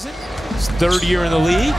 season. His third year in the league.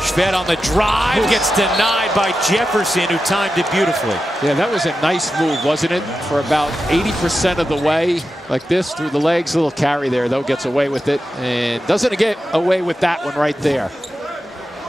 Shved on the drive gets denied by Jefferson, who timed it beautifully. Yeah, that was a nice move, wasn't it? For about 80% of the way, like this, through the legs, a little carry there, though, gets away with it. And doesn't get away with that one right there.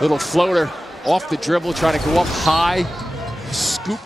Little floater off the dribble, trying to go up high, scoop it